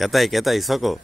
Quédate ahí, quédate ahí, Soco.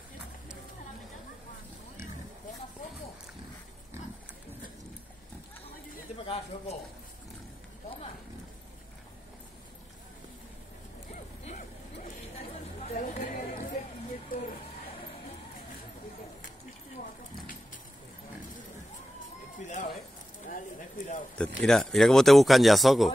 Mira, mira cómo te buscan ya, Soco.